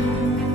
Bye.